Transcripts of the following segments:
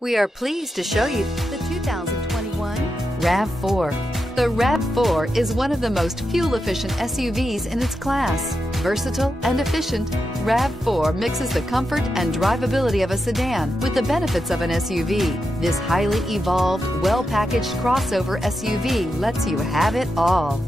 We are pleased to show you the 2021 RAV4. The RAV4 is one of the most fuel-efficient SUVs in its class. Versatile and efficient, RAV4 mixes the comfort and drivability of a sedan with the benefits of an SUV. This highly evolved, well-packaged crossover SUV lets you have it all.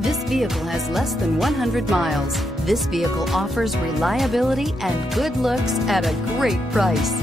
This vehicle has less than 100 miles. This vehicle offers reliability and good looks at a great price.